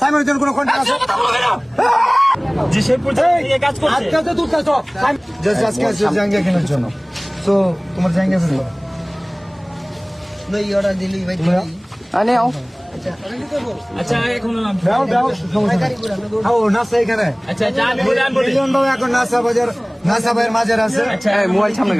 সাইমনের জন্য কোনো কন্ট্যাক্ট আছে? যে সে পর্যন্ত এই কাজ করছে। আজকে তো তুই কাজ জাস্ট আজকে আছে জাঙ্গিয়া কেনার জন্য। সো তোমার জাঙ্গিয়া ফেলো ভাই অর্ডার দিলি ভাই আনে আও। আচ্ছা এখন নাম দাও দাও ও নাসা এখানে। আচ্ছা আচ্ছা এখন নাসা বাজার নাসা ভাইয়ের মাঝের আছে। আচ্ছা মোবাইল সামনে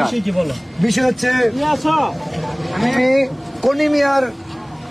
বিষয় হচ্ছে আমি কনিমিয়ার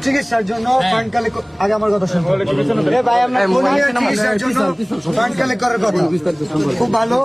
চিকিৎসার জন্য ফান্ড কালেক্ট আগে আমার কথা শুনুন এ ভাই আমরা চিকিৎসার জন্য ফান্ড কালেক্ট করার কথা খুব ভালো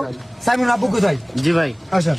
সাইমন আবু কোথায় জি ভাই আসেন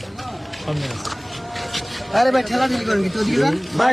আরে ভাই ঠেলা ঠেলি করেন কি তো দিবা ভাই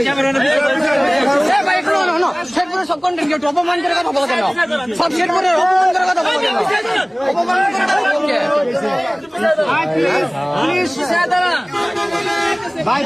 এ ভাই একটু না না শেরপুরের সব কন্টেন্ট কেউ অপমান করে কথা বলতে না সব শেরপুরের অপমান করে কথা বলতে না অপমান করে কথা বলতে ভাই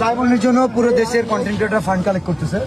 সাইমনের জন্য পুরো দেশের কন্টেন্ট ক্রিয়েটর ফান্ড কালেক্ট করতেছে।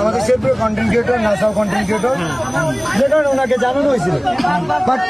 আমাদের শেরপুরের কন্টেন্ট ক্রিয়েটর নাসাও কন্টেন্ট ক্রিয়েটর যে কারণে ওনাকে জানানো হয়েছিল। বাট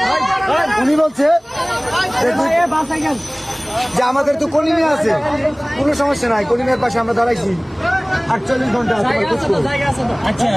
উনি বলছে যে আমাদের তো কলিমে আছে। কোনো সমস্যা নাই, কলিমের পাশে আমরা দাঁড়াইছি। আটচল্লিশ ঘণ্টা। আচ্ছা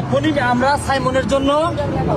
আমরা সাইমনের জন্য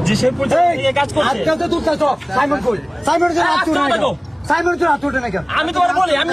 যে সে পর্যন্ত এই কাজ করছে? আজকাল তো তুই কাজ সাইমন কই? সাইমনের জন্য হাত তুলে না কেন? সাইমনের জন্য হাত তুলে না কেন আমি তোমার বলি আমি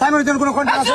সাইমনের জন্য কোনো কন্ট্যাক্ট আছে?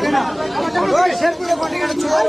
ওই শেরপুরে কন্ট্যাক্ট চল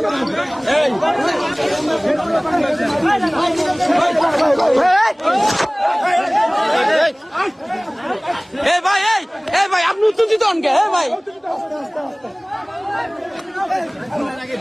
এ ভাই এই এই ভাই আপনি উত্তেজিত ভাই।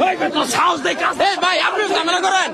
এই সাহস দেখ এই ভাই আপনি ঝামেলা করেন।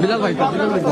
বিলাল ভাই বিলাল ভাই।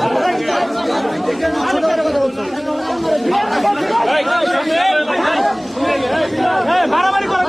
মারামারি করা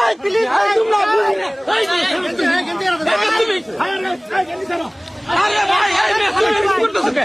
এই, প্লিজ, এই, তোমরা বুঝি না। এই, এই, তুমি। আরে ভাই এই মেয়ে করতেছো কে?